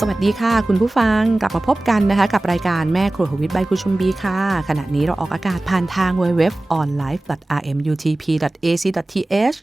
สวัสดีค่ะ คุณผู้ฟังกลับมาพบกันนะคะ กับรายการแม่ครัวหวิทย์ใบคุชุมบีค่ะ ขณะนี้เราออกอากาศผ่านทาง w w w on live rmutp ac th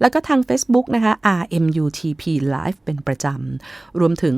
แล้วก็ทาง Facebook นะคะ rmutp live เป็นประจำ รวมถึง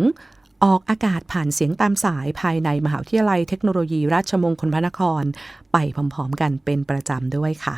ออกอากาศผ่านเสียงตามสายภายในมหาวิทยาลัยเทคโนโลยีราชมงคลพระนคร ไปพร้อมๆกันเป็นประจำด้วยค่ะ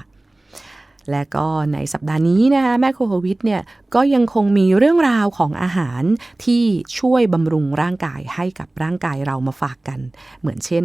และก็ในสัปดาห์นี้นะคะแม่โคโฮวิทเนี่ยก็ยังคงมีเรื่องราวของอาหารที่ช่วยบำรุงร่างกายให้กับร่างกายเรามาฝากกัน เหมือนเช่น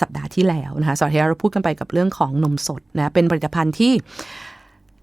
สัปดาห์ที่แล้วนะคะสัปดาห์ที่เราพูดกันไปกับเรื่องของนมสดนะเป็นผลิตภัณฑ์ที่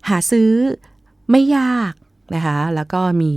หาซื้อไม่ยาก นะคะแล้วก็มี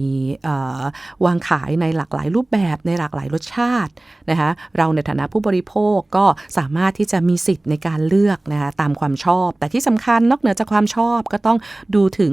วางขายในหลากหลายรูปแบบในหลากหลายรสชาตินะคะเราในฐานะผู้บริโภคก็สามารถที่จะมีสิทธิ์ในการเลือกนะคะตามความชอบ แต่ที่สำคัญนอกเหนือจากความชอบก็ต้องดูถึง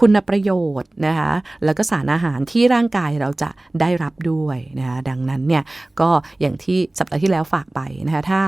คุณประโยชน์นะคะแล้วก็สารอาหารที่ร่างกายเราจะได้รับด้วยนะคะดังนั้นเนี่ยก็อย่างที่สัปดาห์ที่แล้วฝากไปนะคะถ้า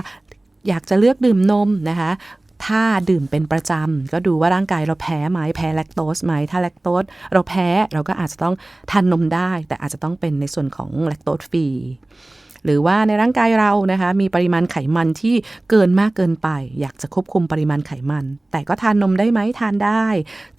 อยากจะเลือกดื่มนมนะคะ ถ้าดื่มเป็นประจำก็ดูว่าร่างกายเราแพ้ไหมแพ้แลคโตสไหมถ้าแลคโตสเราแพ้เราก็อาจจะต้องทานนมได้ แต่อาจจะต้องเป็นในส่วนของแลคโตสฟรีหรือว่าในร่างกายเรานะคะมีปริมาณไขมันที่เกินมากเกินไป อยากจะควบคุมปริมาณไขมัน แต่ก็ทานนมได้ไหมทานได้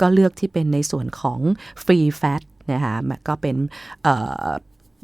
ก็เลือกที่เป็นในส่วนของฟรีแฟตนะคะก็เป็น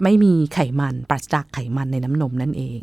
ไม่มีไขมันปราศจากไขมันในน้ำนมนั่นเอง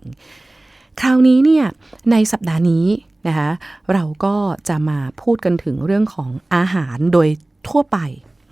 คราวนี้เนี่ยในสัปดาห์นี้นะคะเราก็จะมาพูดกันถึงเรื่องของอาหารโดยทั่วไป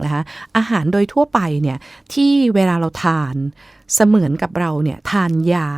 นะคะอาหารโดยทั่วไปเนี่ยที่เวลาเราทานเสมือนกับเราเนี่ยทานยา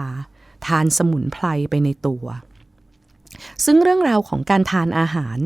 ทานสมุนไพรไปในตัว ซึ่งเรื่องราวของการทานอาหาร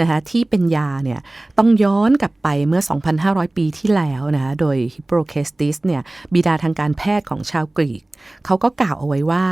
นะคะที่เป็นยาเนี่ยต้องย้อนกลับไปเมื่อ 2,500 ปีที่แล้วนะคะโดยฮิปโปเคสติสเนี่ยบิดาทางการแพทย์ของชาวกรีก เขาก็กล่าวเอาไว้ว่า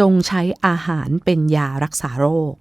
จงใช้อาหารเป็นยารักษาโรค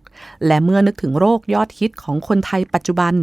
และเมื่อนึกถึงโรคยอดฮิตของคนไทยปัจจุบัน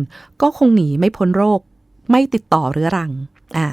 ก็คงหนีไม่พ้นโรคไม่ติดต่อเรื้อรังอ่า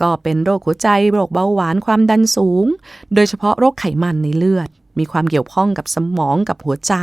ก็เป็นโรคหัวใจโรคเบาหวานความดันสูง โดยเฉพาะโรคไขมันในเลือด มีความเกี่ยวข้องกับสมองกับหัวใจ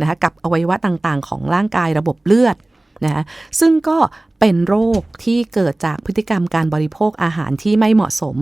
นะคะกับอวัยวะต่างๆ ของร่างกายระบบเลือดนะซึ่งก็เป็นโรคที่เกิดจากพฤติกรรมการบริโภคอาหารที่ไม่เหมาะสม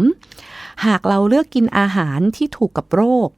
หากเราเลือกกินอาหารที่ถูกกับโรค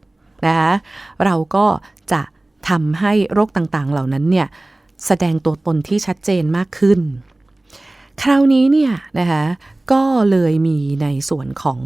นะะเราก็จะทำให้โรคต่างๆ เหล่านั้นเนี่ยแสดงตัวตนที่ชัดเจนมากขึ้น คราวนี้เนี่ยนะคะก็เลยมีในส่วนของ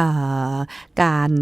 อการ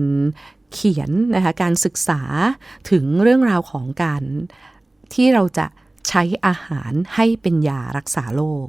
เขียนนะคะการศึกษาถึงเรื่องราวของการที่เราจะใช้อาหารให้เป็นยารักษาโรค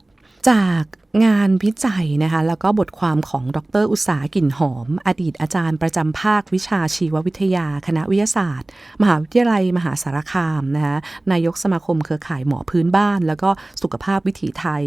จาก งานวิจัยนะคะแล้วก็บทความของดร อุตสาหกลิ่นหอม อดีตอาจารย์ประจำภาควิชาชีววิทยา คณะวิทยาศาสตร์ มหาวิทยาลัย มหาสารคามนะคะนายกสมาคมเครือข่ายหมอพื้นบ้าน แล้วก็สุขภาพวิถีไทย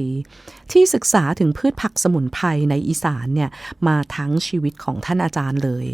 ที่ศึกษาถึงพืชผักสมุนไพรในอีสานเนี่ยมาทั้งชีวิตของท่านอาจารย์เลย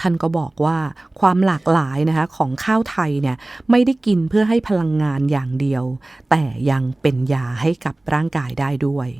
ท่านก็บอกว่าความหลากหลายนะคะของข้าวไทยเนี่ยไม่ได้กินเพื่อให้พลังงานอย่างเดียว แต่ยังเป็นยาให้กับร่างกายได้ด้วย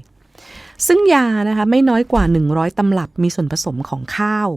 ซึ่งยานะคะไม่น้อยกว่า 100 ตำรับมีส่วนผสมของข้าว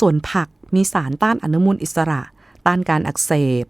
ส่วนผักมีสารต้านอนุมูลอิสระ ต้านการอักเสบ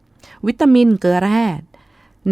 วิตามินเกลือแร่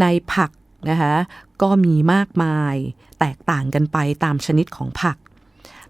ในผักนะคะก็มีมากมายแตกต่างกันไปตามชนิดของผัก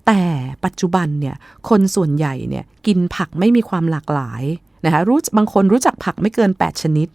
แต่ปัจจุบันเนี่ยคนส่วนใหญ่เนี่ยกินผักไม่มีความหลากหลายนะคะรู้บางคนรู้จักผักไม่เกิน 8 ชนิด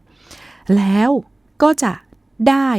แล้วก็จะได้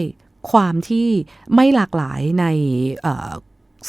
ความที่ไม่หลากหลายใน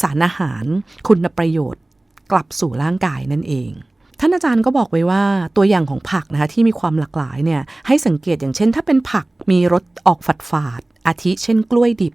สารอาหาร คุณประโยชน์กลับสู่ร่างกายนั่นเอง ท่านอาจารย์ก็บอกไว้ว่าตัวอย่างของผักนะคะที่มีความหลากหลายเนี่ยให้สังเกตอย่างเช่น ถ้าเป็นผักมีรสออกฝาดฝาดอาทิเช่นกล้วยดิบ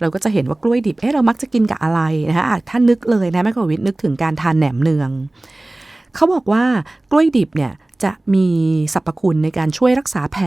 เราก็จะเห็นว่ากล้วยดิบเอ๊ะเรามักจะกินกับอะไรนะคะถ้านึกเลยนะแม่กวิทนึกถึงการทานแหนมเนือง เขาบอกว่ากล้วยดิบเนี่ย จะมีสรรพคุณในการช่วยรักษาแผล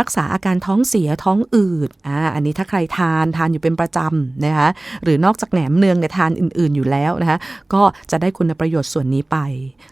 รักษาอาการท้องเสียท้องอืดอ่าอันนี้ถ้าใครทานทานอยู่เป็นประจำนะคะหรือนอกจากแหนมเนืองเนี่ยทานอื่น ๆอยู่แล้วนะคะก็จะได้คุณประโยชน์ส่วนนี้ไป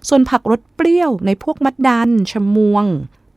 ส่วนผักรสเปรี้ยวในพวกมัดดันชมวง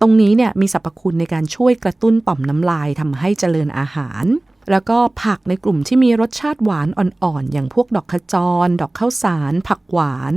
ตรงนี้เนี่ยมีสรรพคุณในการช่วยกระตุ้นต่อมน้ำลายทำให้เจริญอาหาร แล้วก็ผักในกลุ่มที่มีรสชาติหวานอ่อนๆ อย่างพวกดอกขจร ดอกข้าวสาร ผักหวาน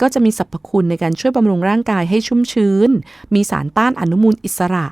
ก็จะมีสรรพคุณในการช่วยบำรุงร่างกายให้ชุ่มชื้น มีสารต้านอนุมูลอิสระ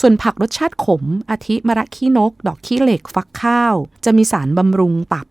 ส่วนผักรสชาติขม อาทิมะระขี้นก ดอกขี้เหล็ก ฟักข้าว จะมีสารบำรุงตับ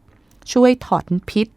ช่วยถอนพิษ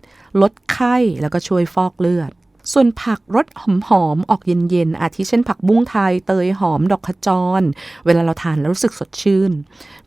ลดไข้ แล้วก็ช่วยฟอกเลือด ส่วนผักรสหอมๆออกเย็นๆอาทิเช่นผักบุ้งไทยเตยหอมดอกขจร เวลาเราทานแล้วรู้สึกสดชื่น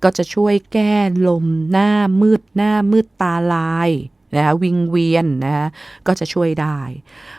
ก็จะช่วยแก้ลมหน้ามืดหน้ามืดตาลายนะคะวิงเวียนนะคะก็จะช่วยได้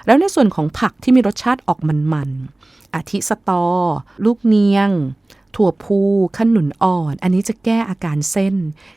แล้วในส่วนของผักที่มีรสชาติออกมันๆอาทิสตอ ลูกเนียง ถั่วพูขนุนอ่อน อันนี้จะแก้อาการเส้น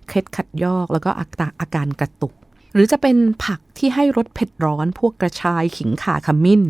เคล็ดขัดยอกแล้วก็อาการอาการกระตุก หรือจะเป็นผักที่ให้รสเผ็ดร้อนพวกกระชายขิงข่าขมิ้น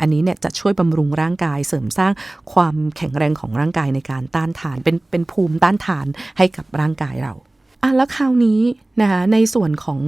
อันนี้เนี่ยจะช่วยบำรุงร่างกายเสริมสร้างความแข็งแรงของร่างกายในการต้านทาน เป็นเป็นภูมิต้านทานให้กับร่างกายเราอะแล้วคราวนี้นะคะในส่วนของ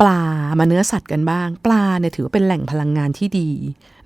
ปลามาเนื้อสัตว์กันบ้าง ปลาเนี่ยถือว่าเป็นแหล่งพลังงานที่ดี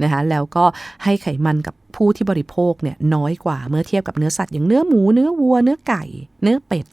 นะคะแล้วก็ให้ไขมันกับผู้ที่บริโภคเนี่ยน้อยกว่าเมื่อเทียบกับเนื้อสัตว์อย่างเนื้อหมูเนื้อวัวเนื้อไก่ เนื้อเป็ด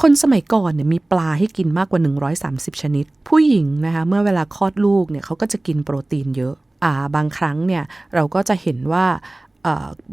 คนสมัยก่อนเนี่ยมีปลาให้กินมากกว่า 130 ชนิด ผู้หญิงนะคะเมื่อเวลาคลอดลูกเนี่ยเขาก็จะกินโปรตีนเยอะอ่าบางครั้งเนี่ยเราก็จะเห็นว่า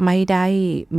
ไม่ได้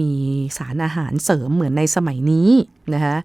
มีสารอาหารเสริมเหมือนในสมัยนี้นะคะ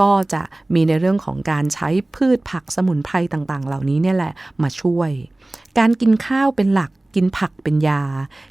ก็จะมีในเรื่องของการใช้พืชผักสมุนไพรต่างๆ เหล่านี้เนี่ยแหละมาช่วย การกินข้าวเป็นหลักกินผักเป็นยา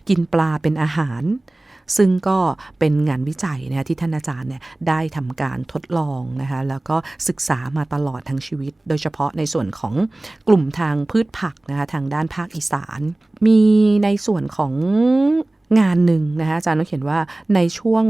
กินปลาเป็นอาหาร ซึ่งก็เป็นงานวิจัยนะคะที่ท่านอาจารย์เนี่ยได้ทำการทดลองนะคะแล้วก็ศึกษามาตลอดทั้งชีวิต โดยเฉพาะในส่วนของกลุ่มทางพืชผักนะคะทางด้านภาคอีสาน มีในส่วนของงานหนึ่งนะคะอาจารย์ต้องเขียนว่าในช่วง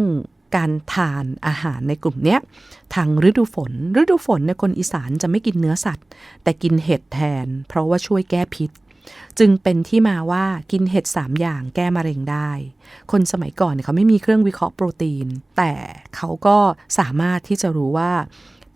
การทานอาหารในกลุ่มเนี้ยทางฤดูฝน ฤดูฝนในคนอีสานจะไม่กินเนื้อสัตว์ แต่กินเห็ดแทน เพราะว่าช่วยแก้พิษ จึงเป็นที่มาว่ากินเห็ด 3 อย่างแก้มะเร็งได้ คนสมัยก่อนเขาไม่มีเครื่องวิเคราะห์โปรตีน แต่เขาก็สามารถที่จะรู้ว่า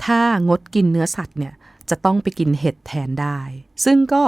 ถ้างดกินเนื้อสัตว์เนี่ยจะต้องไปกินเห็ดแทนได้ ซึ่งก็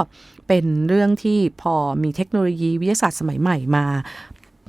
เป็นเรื่องที่พอมีเทคโนโลยีวิทยาศาสตร์สมัยใหม่มา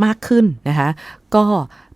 มากขึ้นนะคะก็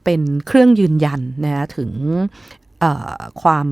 เป็นเครื่องยืนยันนะถึงความ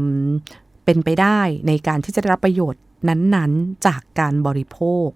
เป็นไปได้ในการที่จะได้รับประโยชน์นั้นๆ จากการบริโภค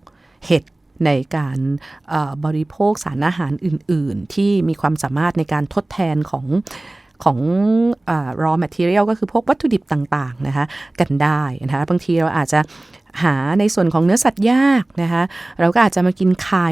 เห็ดในการบริโภคสารอาหารอื่น ๆ ที่มีความสามารถในการทดแทนของของอ raw material ก็คือพวกวัตถุดิบต่าง ๆ นะคะ กันได้นะคะบางทีเราอาจจะ หาในส่วนของเนื้อสัตว์ยากนะคะเราก็อาจจะมากินไข่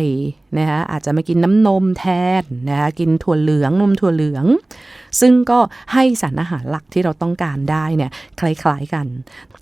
นะคะอาจจะมากินน้ำนมแทนนะคะกินถั่วเหลืองนมถั่วเหลือง ซึ่งก็ให้สารอาหารหลักที่เราต้องการได้เนี่ยคล้ายๆกัน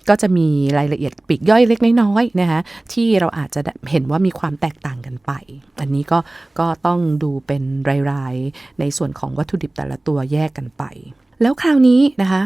ก็จะมีรายละเอียดปีกย่อยเล็กน้อยๆนะคะที่เราอาจจะเห็นว่ามีความแตกต่างกันไป อันนี้ก็ก็ต้องดูเป็นรายๆในส่วนของวัตถุดิบแต่ละตัวแยกกันไป แล้วคราวนี้นะคะ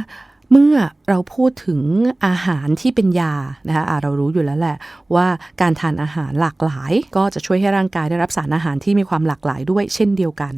เมื่อเราพูดถึงอาหารที่เป็นยานะคะะเรารู้อยู่แล้วแหละว่าการทานอาหารหลากหลาย ก็จะช่วยให้ร่างกายได้รับสารอาหารที่มีความหลากหลายด้วยเช่นเดียวกัน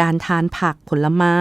การทานผักผลไม้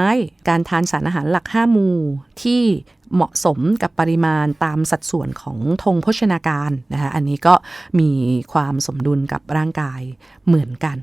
การทานสารอาหารหลักห้ามูที่เหมาะสมกับปริมาณตามสัดส่วนของธงโภชนาการนะคะอันนี้ก็มีความสมดุลกับร่างกายเหมือนกัน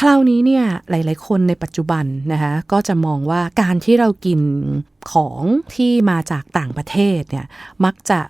คราวนี้เนี่ยหลาย ๆ คนในปัจจุบันนะคะก็จะมองว่าการที่เรากินของที่มาจากต่างประเทศเนี่ยมักจะ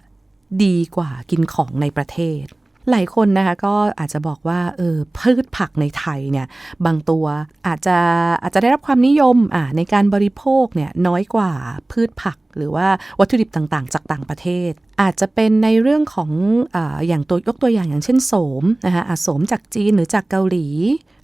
ดีกว่ากินของในประเทศ หลายคนนะคะก็อาจจะบอกว่าเออพืชผักในไทยเนี่ยบางตัวอาจจะอาจจะได้รับความนิยมอ่าในการบริโภคเนี่ยน้อยกว่าพืชผักหรือว่าวัตถุดิบต่างๆ จากต่างประเทศ อาจจะเป็นในเรื่องของออย่างตัวยกตัวอย่างอย่างเช่นโสมนะคะโสมจากจีนหรือจากเกาหลี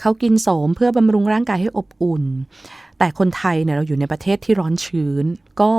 เขากินโสมเพื่อบำรุงร่างกายให้อบอุ่น แต่คนไทยเนี่ยเราอยู่ในประเทศที่ร้อนชื้น ก็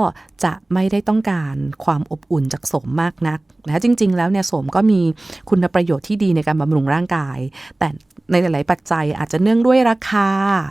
จะไม่ได้ต้องการความอบอุ่นจากโสมมากนักนะจริง ๆ แล้วเนี่ยโสมก็มีคุณประโยชน์ที่ดีในการบำรุงร่างกาย แต่ในหลาย ๆ ปัจจัยอาจจะเนื่องด้วยราคา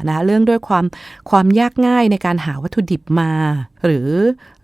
นะเรื่องด้วยความความยากง่ายในการหาวัตถุดิบมา หรือ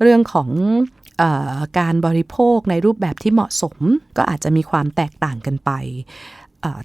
เรื่องของอการบริโภคในรูปแบบที่เหมาะสม ก็อาจจะมีความแตกต่างกันไป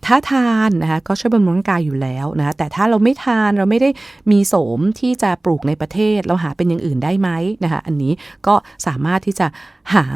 ถ้าทานนะคะก็ช่วยบำรุงร่างกายอยู่แล้วนะะแต่ถ้าเราไม่ทานเราไม่ได้มีโสมที่จะปลูกในประเทศ เราหาเป็นอย่างอื่นได้ไหมนะคะอันนี้ก็สามารถที่จะหา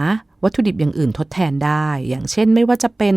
วัตถุดิบอย่างอื่นทดแทนได้ อย่างเช่นไม่ว่าจะเป็น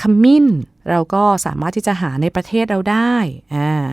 ขมิ้น เราก็สามารถที่จะหาในประเทศเราได้อ่า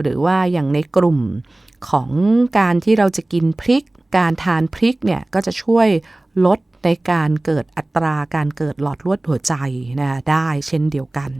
หรือว่าอย่างในกลุ่มของการที่เราจะกินพริก การทานพริกเนี่ยก็จะช่วยลดในการเกิดอัตราการเกิดหลอดลวดหัวใจนะได้เช่นเดียวกัน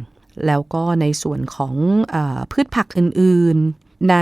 แล้วก็ในส่วนของอพืชผักอื่นๆ ใน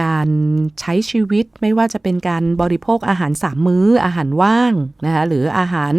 การใช้ชีวิตไม่ว่าจะเป็นการบริโภคอาหารสามมื้อ อาหารว่างนะคะหรืออาหาร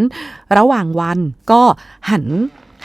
ระหว่างวันก็หัน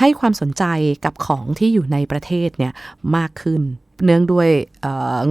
ให้ความสนใจกับของที่อยู่ในประเทศเนี่ยมากขึ้น เนื่องด้วย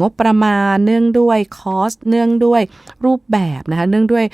งบประมาณ เนื่องด้วยคอส เนื่องด้วยรูปแบบนะคะ เนื่องด้วย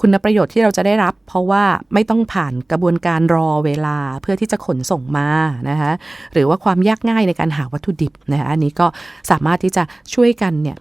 คุณประโยชน์ที่เราจะได้รับ เพราะว่าไม่ต้องผ่านกระบวนการรอเวลาเพื่อที่จะขนส่งมานะคะหรือว่าความยากง่ายในการหาวัตถุดิบนะคะอันนี้ก็สามารถที่จะช่วยกันเนี่ย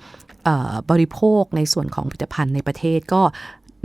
บริโภคในส่วนของผลิตภัณฑ์ในประเทศก็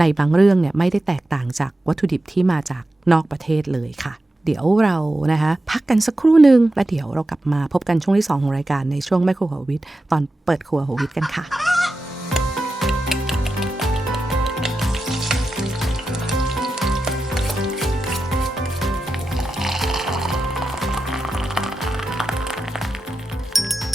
ในบางเรื่องเนี่ยไม่ได้แตกต่างจากวัตถุดิบที่มาจากนอกประเทศเลยค่ะ เดี๋ยวเรานะคะพักกันสักครู่หนึ่งแล้วเดี๋ยวเรากลับมาพบกันช่วงที่ 2 ของรายการในช่วงแม่ครัวหัววิทย์ตอนเปิดครัวหัววิทย์กันค่ะ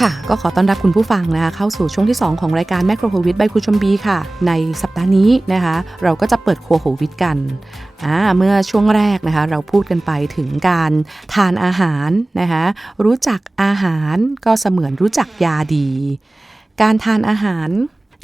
ค่ะ ก็ขอต้อนรับคุณผู้ฟังนะคะเข้าสู่ช่วงที่ 2 ของรายการแมคโครโควิดใบคุณชมบีค่ะ ในสัปดาห์นี้นะคะ เราก็จะเปิดครัวโควิดกันอ่าเมื่อช่วงแรกนะคะ เราพูดกันไปถึงการทานอาหารนะคะรู้จักอาหารก็เสมือนรู้จักยาดี การทานอาหาร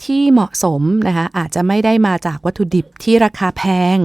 ที่เหมาะสมนะคะอาจจะไม่ได้มาจากวัตถุดิบที่ราคาแพง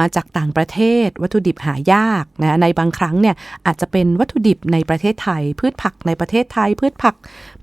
มาจากต่างประเทศ วัตถุดิบหายากนะในบางครั้งเนี่ยอาจจะเป็นวัตถุดิบในประเทศไทย พืชผักในประเทศไทย พืชผัก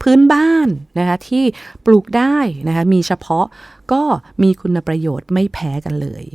พื้นบ้านนะคะที่ปลูกได้นะคะมีเฉพาะก็มีคุณประโยชน์ไม่แพ้กันเลย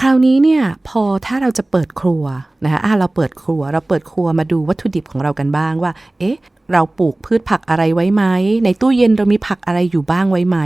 คราวนี้เนี่ยพอถ้าเราจะเปิดครัวนะคะเราเปิดครัว เราเปิดครัวมาดูวัตถุดิบของเรากันบ้างว่า เอ๊ะ เราปลูกพืชผักอะไรไว้ไหม ในตู้เย็นเรามีผักอะไรอยู่บ้างไว้ไหม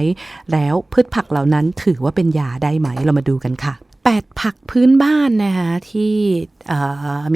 แล้วพืชผักเหล่านั้นถือว่าเป็นยาได้ไหม เรามาดูกันค่ะ 8 ผักพื้นบ้านนะคะที่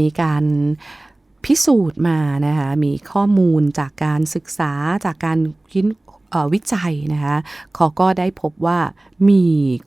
มีการพิสูจน์มานะคะมีข้อมูลจากการศึกษาจากการคิดวิจัยนะคะเขาก็ได้พบว่ามี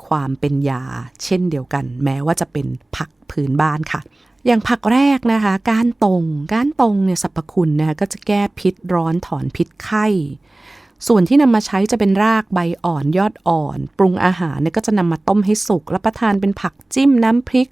ความเป็นยาเช่นเดียวกัน แม้ว่าจะเป็นผักพื้นบ้านค่ะ อย่างผักแรกนะคะก้านตรงก้านตรงเนี่ยสรรพคุณนะคะก็จะแก้พิษร้อนถอนพิษไข้ ส่วนที่นำมาใช้จะเป็นรากใบอ่อนยอดอ่อน ปรุงอาหารเนี่ยก็จะนำมาต้มให้สุกรับประทานเป็นผักจิ้มน้ำพริก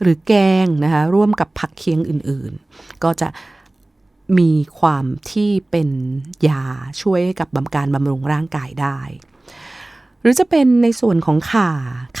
หรือแกงนะคะร่วมกับผักเคียงอื่นๆ ก็จะมีความที่เป็นยาช่วยกับบำการบำรุงร่างกายได้ รือจะเป็นในส่วนของขา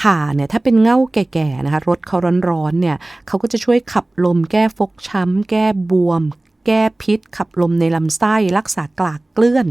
ขาเนี่ยถ้าเป็นเง่าแก่ๆนะคะรสเขาร้อนๆเนี่ยเขาก็จะช่วยขับลมแก้ฟกช้ำ แก้บวม แก้พิษ ขับลมในลำไส้ รักษากลากเกลื่อน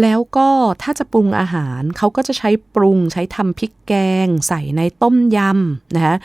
แล้วก็ถ้าจะปรุงอาหารเขาก็จะใช้ปรุงใช้ทำพริกแกง ใส่ในต้มยำนะคะ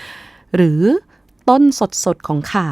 หรือต้นสดๆของข่า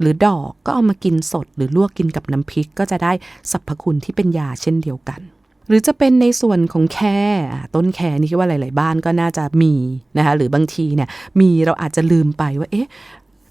หรือดอกก็เอามากินสดหรือลวกกินกับน้ำพริกก็จะได้สรรพคุณที่เป็นยาเช่นเดียวกัน หรือจะเป็นในส่วนของแคร์ต้นแคร์นี่คิดว่าหลาย ๆ บ้านก็น่าจะมีนะคะหรือบางทีเนี่ยมีเราอาจจะลืมไปว่าเอ๊ะ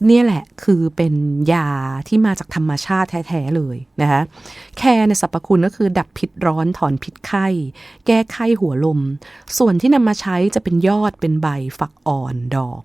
เนี่ยแหละคือเป็นยาที่มาจากธรรมชาติแท้ ๆ เลยนะคะแคร์ในสรรพคุณก็คือดับพิษร้อนถอนพิษไข้ แก้ไข้หัวลม ส่วนที่นำมาใช้จะเป็นยอดเป็นใบฝักอ่อนดอก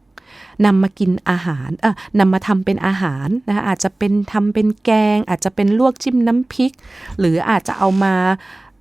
นำมากินอาหารเออนำมาทำเป็นอาหารนะคะอาจจะเป็นทำเป็นแกง อาจจะเป็นลวกจิ้มน้ำพริก หรืออาจจะเอามา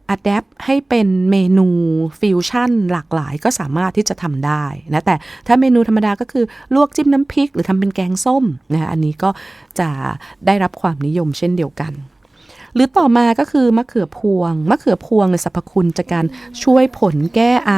อัดแอปให้เป็นเมนูฟิวชั่นหลากหลายก็สามารถที่จะทำได้นะแต่ถ้าเมนูธรรมดาก็คือลวกจิ้มน้ำพริก หรือทำเป็นแกงส้มนะคะอันนี้ก็จะได้รับความนิยมเช่นเดียวกัน หรือต่อมาก็คือมะเขือพวง มะเขือพวงในสรรพคุณจะการช่วยผลแก้ไอ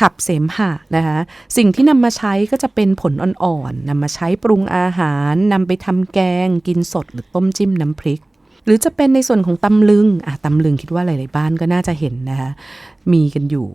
ขับเสมหะนะคะสิ่งที่นำมาใช้ก็จะเป็นผลอ่อนๆนำมาใช้ปรุงอาหารนำไปทำแกงกินสดหรือต้มจิ้มน้ำพริก หรือจะเป็นในส่วนของตำลึงอะตำลึงคิดว่าหลาย ๆ บ้านก็น่าจะเห็นนะคะมีกันอยู่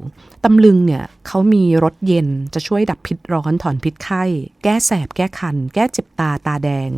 ตำลึงเนี่ยเขามีรสเย็นจะช่วยดับพิษร้อนถอนพิษไข้ แก้แสบแก้คัน แก้เจ็บตาตาแดง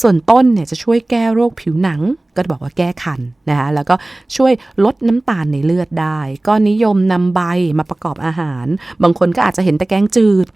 ส่วนต้นเนี่ยจะช่วยแก้โรคผิวหนัง ก็บอกว่าแก้คันนะคะแล้วก็ช่วยลดน้ำตาลในเลือดได้ ก็นิยมนำใบมาประกอบอาหาร บางคนก็อาจจะเห็นแต่แกงจืด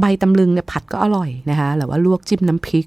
ใบตำลึงเนี่ยผัดก็อร่อยนะคะหรือว่าลวกจิ้มน้ำพริก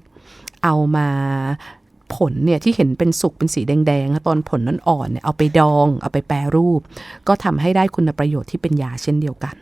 เอามา ผลเนี่ยที่เห็นเป็นสุกเป็นสีแดงๆตอนผลนั้นอ่อนเนี่ยเอาไปดอง เอาไปแปรรูป ก็ทำให้ได้คุณประโยชน์ที่เป็นยาเช่นเดียวกัน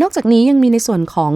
นอกจากนี้ยังมีในส่วนของ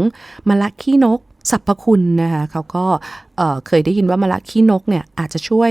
มะละขี้นกสรรพคุณนะคะเขาก็เคยได้ยินว่ามะละขี้นกเนี่ยอาจจะช่วย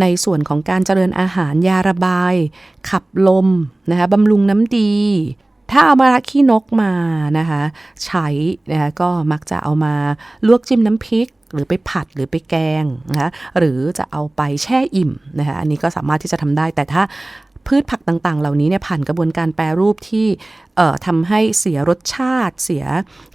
ในส่วนของการเจริญอาหารยาระบาย ขับลมนะคะบำรุงน้ำดี ถ้าเอามะระขี้นกมานะคะใช้นะคะก็มักจะเอามาลวกจิ้มน้ำพริก หรือไปผัดหรือไปแกงนะคะหรือจะเอาไปแช่อิ่มนะคะอันนี้ก็สามารถที่จะทำได้ แต่ถ้าพืชผักต่างๆ เหล่านี้เนี่ยผ่านกระบวนการแปรรูปที่ทำให้เสียรสชาติ เสีย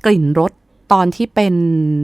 กลิ่นรสตอนที่เป็น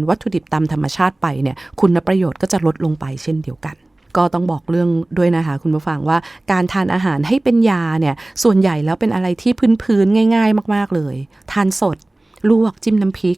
วัตถุดิบตามธรรมชาติไปเนี่ยคุณประโยชน์ก็จะลดลงไปเช่นเดียวกัน ก็ต้องบอกเรื่องด้วยนะคะคุณผู้ฟังว่าการทานอาหารให้เป็นยาเนี่ยส่วนใหญ่แล้วเป็นอะไรที่พื้นๆง่าย ๆ มาก ๆเลย ทานสดลวกจิ้มน้ำพริก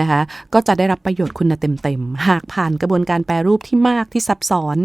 นะคะก็จะได้รับประโยชน์คุณเต็มๆ หากผ่านกระบวนการแปรรูปที่มากที่ซับซ้อน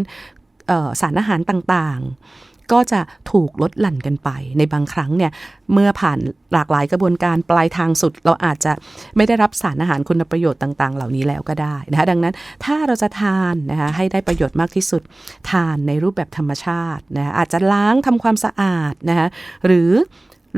ออสารอาหารต่างๆ ก็จะถูกลดหลั่นกันไป ในบางครั้งเนี่ยเมื่อผ่านหลากหลายกระบวนการปลายทางสุด เราอาจจะไม่ได้รับสารอาหารคุณประโยชน์ต่าง ๆ เหล่านี้แล้วก็ได้นะคะดังนั้นถ้าเราจะทานนะคะให้ได้ประโยชน์มากที่สุดทานในรูปแบบธรรมชาตินะคะอาจจะล้างทำความสะอาดนะคะหรือ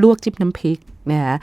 ลวกจิ้มน้ำพริกนะคะ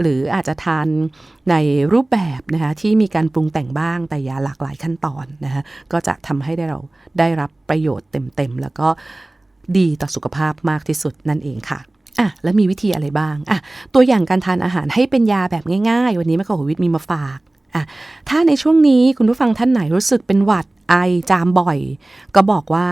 หรืออาจจะทานในรูปแบบนะคะที่มีการปรุงแต่งบ้างแต่อย่าหลากหลายขั้นตอนนะคะก็จะทำให้ได้เราได้รับประโยชน์เต็มๆ แล้วก็ดีต่อสุขภาพมากที่สุดนั่นเองค่ะอะแล้วมีวิธีอะไรบ้างอะตัวอย่างการทานอาหารให้เป็นยาแบบง่ายๆ วันนี้แม่ขอวิทย์มีมาฝากอะถ้าในช่วงนี้คุณผู้ฟังท่านไหนรู้สึกเป็นหวัดไอจามบ่อย ก็บอกว่า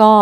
ก็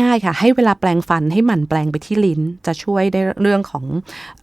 ง่ายๆค่ะ ให้เวลาแปลงฟันให้หมั่นแปลงไปที่ลิ้น จะช่วยได้เรื่องของ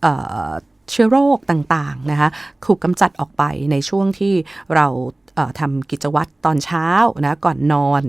ออ เชื้อโรคต่างๆนะคะถูกกำจัดออกไปในช่วงที่เราทำกิจวัตรตอนเช้านะก่อนนอน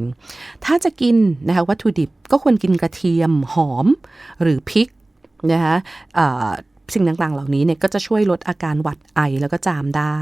ถ้าจะกินนะคะวัตถุดิบก็ควรกินกระเทียมหอมหรือพริกนะคะสิ่งต่างๆ เหล่านี้เนี่ยก็จะช่วยลดอาการหวัดไอแล้วก็จามได้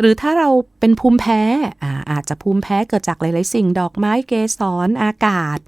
หรือถ้าเราเป็นภูมิแพ้อาอาจจะภูมิแพ้เกิดจากหลายๆ สิ่งดอกไม้เกสรอากาศ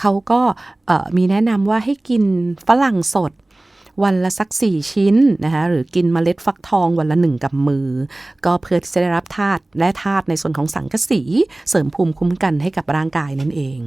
เขาก็มีแนะนำว่าให้กินฝรั่งสด วันละสัก 4 ชิ้นนะคะหรือกินเมล็ดฟักทองวันละหนึ่งกับมือ ก็เพื่อที่จะได้รับธาตุและธาตุในส่วนของสังกะสี เสริมภูมิคุ้มกันให้กับร่างกายนั่นเอง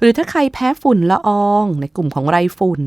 หรือถ้าใครแพ้ฝุ่นละอองในกลุ่มของไรฝุ่น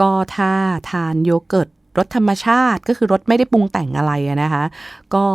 ก็ถ้าทานโยเกิร์ตรสธรรมชาติก็คือรสไม่ได้ปรุงแต่งอะไรนะคะ ก็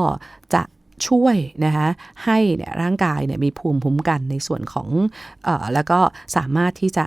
จะช่วยนะคะให้เนี่ยร่างกายเนี่ยมีภูมิคุ้มกันในส่วนของเออแล้วก็สามารถที่จะ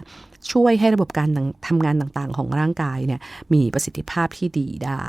ช่วยให้ระบบการทำงานต่างๆ ของร่างกายเนี่ยมีประสิทธิภาพที่ดีได้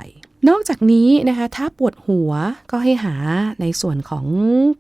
นอกจากนี้นะคะถ้าปวดหัวก็ให้หาในส่วนของ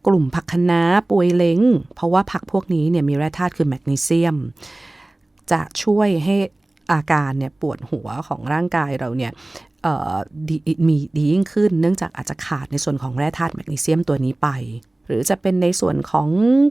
กลุ่มผักคะน้าปวยเล้ง เพราะว่าผักพวกนี้เนี่ยมีแร่ธาตุคือแมกนีเซียม จะช่วยให้อาการเนี่ยปวดหัวของร่างกายเราเนี่ยมีดียิ่งขึ้น เนื่องจากอาจจะขาดในส่วนของแร่ธาตุแมกนีเซียมตัวนี้ไป หรือจะเป็นในส่วนของ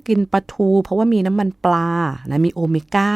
กินปลาทู เพราะว่ามีน้ำมันปลานะมีโอเมก้า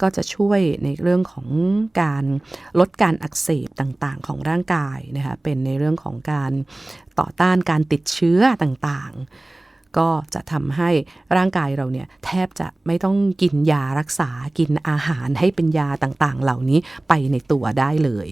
ก็จะช่วยในเรื่องของการลดการอักเสบต่างๆ ของร่างกายนะคะเป็นในเรื่องของการต่อต้านการติดเชื้อต่างๆก็จะทำให้ร่างกายเราเนี่ยแทบจะไม่ต้องกินยารักษากินอาหารให้เป็นยาต่างๆ เหล่านี้ไปในตัวได้เลย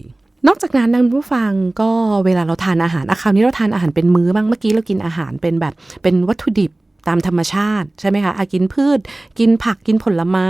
นอกจากนั้นนะคุณผู้ฟังก็เวลาเราทานอาหารอะคราวนี้เราทานอาหารเป็นมื้อบ้างเมื่อกี้เรากินอาหารเป็นแบบเป็นวัตถุดิบตามธรรมชาติใช่ไหมคะอะกินพืช กินผักกินผลไม้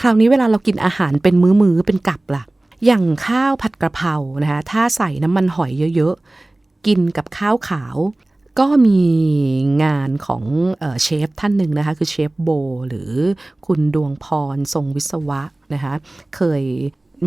คราวนี้เวลาเรากินอาหารเป็นมื้อๆเป็นกับล่ะ อย่างข้าวผัดกระเพรานะคะถ้าใส่น้ำมันหอยเยอะๆ กินกับข้าวขาว ก็มีงานของเออเชฟท่านหนึ่งนะคะ คือเชฟโบ หรือคุณดวงพรทรงวิศวะนะคะเคย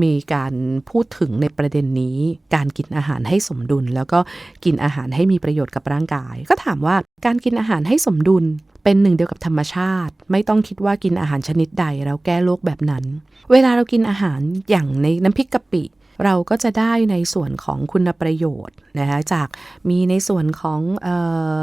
มีการพูดถึงในประเด็นนี้ การกินอาหารให้สมดุล แล้วก็กินอาหารให้มีประโยชน์กับร่างกาย ก็ถามว่าการกินอาหารให้สมดุลเป็นหนึ่งเดียวกับธรรมชาติ ไม่ต้องคิดว่ากินอาหารชนิดใดแล้วแก้โรคแบบนั้น เวลาเรากินอาหารอย่างในน้ำพริกกะปิเราก็จะได้ในส่วนของคุณประโยชน์นะคะจากมีในส่วนของอ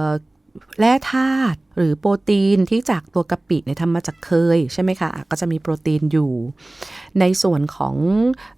อ แร่ธาตุหรือโปรตีนที่จากตัวกะปิเนี่ยทำมาจากเคยใช่ไหมคะก็จะมีโปรตีนอยู่ ในส่วนของ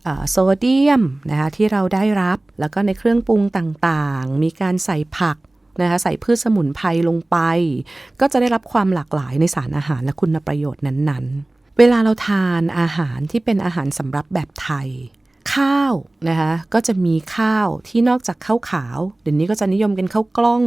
อโซเดียมนะคะที่เราได้รับแล้วก็ในเครื่องปรุงต่างๆ มีการใส่ผักนะคะใส่พืชสมุนไพรลงไป ก็จะได้รับความหลากหลายในสารอาหารและคุณประโยชน์นั้นๆ เวลาเราทานอาหารที่เป็นอาหารสำรับแบบไทย ข้าวนะคะก็จะมีข้าวที่นอกจากข้าวขาว เดี๋ยวนี้ก็จะนิยมกันข้าวกล้อง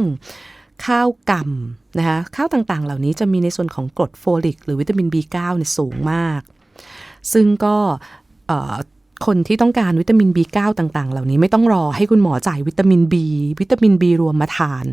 ข้าวกำนะคะข้าวต่างๆ เหล่านี้จะมีในส่วนของกรดโฟลิก หรือวิตามิน B9 เนี่ยสูงมาก ซึ่งก็คนที่ต้องการวิตามิน B9 ต่าง ๆ เหล่านี้ไม่ต้องรอให้คุณหมอจ่ายวิตามิน B วิตามิน B รวมมาทาน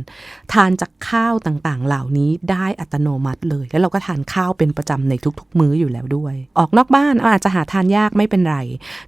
ทานจากข้าวต่างๆ เหล่านี้ได้อัตโนมัติเลย แล้วเราก็ทานข้าวเป็นประจำในทุก ๆ มื้ออยู่แล้วด้วย ออกนอกบ้านอาจจะหาทานยากไม่เป็นไร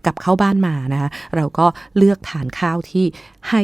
กลับเข้าบ้านมานะคะเราก็เลือกทานข้าวที่ให้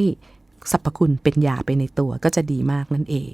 สรรพคุณเป็นยาไปในตัวก็จะดีมากนั่นเอง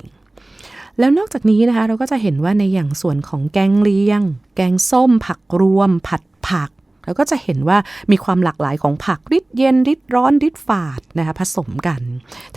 แล้วนอกจากนี้นะคะ เราก็จะเห็นว่าในอย่างส่วนของแกงเลียง แกงส้ม ผักรวม ผัดผักแล้วก็จะเห็นว่ามีความหลากหลายของผักริดเย็นริดร้อนริดฝาดนะคะผสมกัน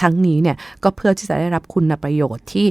ทั้งนี้เนี่ยก็เพื่อที่จะได้รับคุณประโยชน์ที่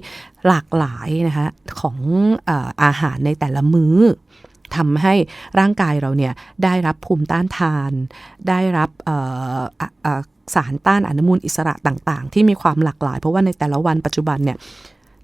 หลากหลายนะคะของอออาหารในแต่ละมื้อทำให้ร่างกายเราเนี่ยได้รับภูมิต้านทาน ได้รับ สารต้านอนุมูลอิสระต่างๆ ที่มีความหลากหลาย เพราะว่าในแต่ละวันปัจจุบันเนี่ย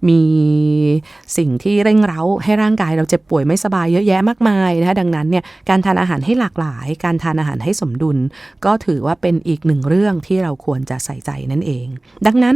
มีสิ่งที่เร่งเร้าให้ร่างกายเราเจ็บป่วยไม่สบายเยอะแยะมากมายนะคะดังนั้นเนี่ยการทานอาหารให้หลากหลาย การทานอาหารให้สมดุล ก็ถือว่าเป็นอีกหนึ่งเรื่องที่เราควรจะใส่ใจนั่นเอง ดังนั้น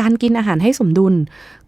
การกินอาหารให้สมดุล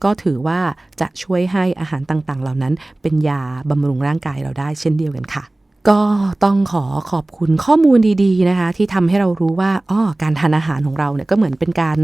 ก็ถือว่าจะช่วยให้อาหารต่างๆ เหล่านั้นเป็นยาบำรุงร่างกายเราได้เช่นเดียวกันค่ะ ก็ต้องขอขอบคุณข้อมูลดีๆนะคะ ที่ทำให้เรารู้ว่าอ๋อการทานอาหารของเราเนี่ยก็เหมือนเป็นการ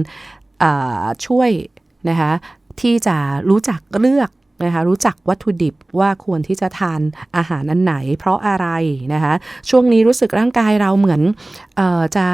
ช่วยนะคะที่จะรู้จักเลือก นะคะรู้จักวัตถุดิบว่าควรที่จะทานอาหารอันไหน เพราะอะไรนะคะช่วงนี้รู้สึกร่างกายเราเหมือนออจะ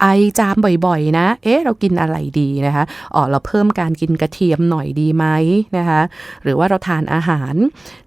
ไอจามบ่อยๆนะ เอ๊ะเรากินอะไรดีนะคะอ๋อเราเพิ่มการกินกระเทียมหน่อยดีไหมนะคะหรือว่าเราทานอาหาร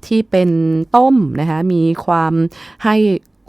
ที่เป็นต้มนะคะมีความให้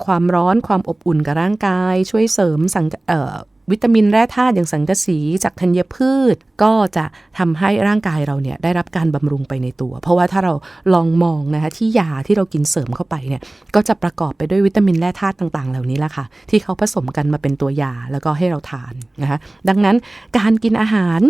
ความร้อนความอบอุ่นกับร่างกาย ช่วยเสริมสังเอ่อ วิตามินแร่ธาตุอย่างสังกะสีจากธัญพืช ก็จะทำให้ร่างกายเราเนี่ยได้รับการบำรุงไปในตัว เพราะว่าถ้าเราลองมองนะคะที่ยาที่เรากินเสริมเข้าไปเนี่ยก็จะประกอบไปด้วยวิตามินแร่ธาตุต่างๆ เหล่านี้ละค่ะ ที่เขาผสมกันมาเป็นตัวยาแล้วก็ให้เราทานนะคะดังนั้นการกินอาหาร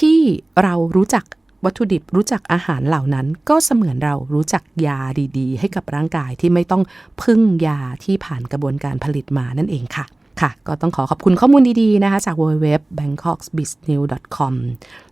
ที่เรารู้จักวัตถุดิบรู้จักอาหารเหล่านั้น ก็เสมือนเรารู้จักยาดี ๆ ให้กับร่างกายที่ไม่ต้องพึ่งยาที่ผ่านกระบวนการผลิตมานั่นเองค่ะ ค่ะ ก็ต้องขอขอบคุณข้อมูลดีๆนะคะ จาก www bangkokbiznews.com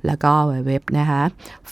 แล้วก็ www นะคะ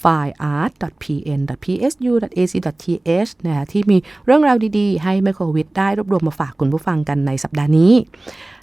fireart.pn.psu.ac.th นะคะที่มีเรื่องราวดีๆ ให้ไมโครวิทได้รวบรวมมาฝากคุณผู้ฟังกันในสัปดาห์นี้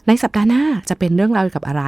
ในสัปดาห์หน้าจะเป็นเรื่องราวเกี่ยวกับอะไร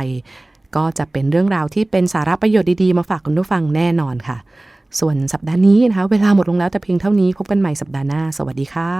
ก็จะเป็นเรื่องราวที่เป็นสาระประโยชน์ดีๆ มาฝากคุณผู้ฟังแน่นอนค่ะ ส่วนสัปดาห์นี้นะคะ เวลาหมดลงแล้วแต่เพียงเท่านี้พบกันใหม่สัปดาห์หน้า สวัสดีค่ะ